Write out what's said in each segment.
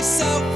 myself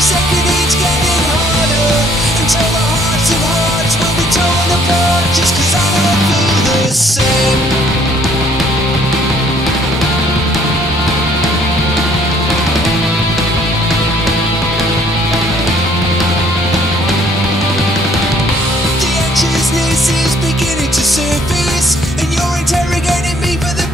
Second, each game.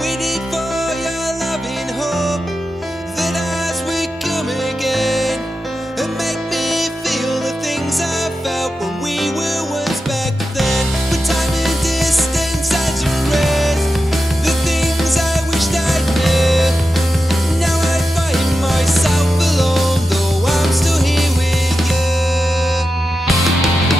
Waited for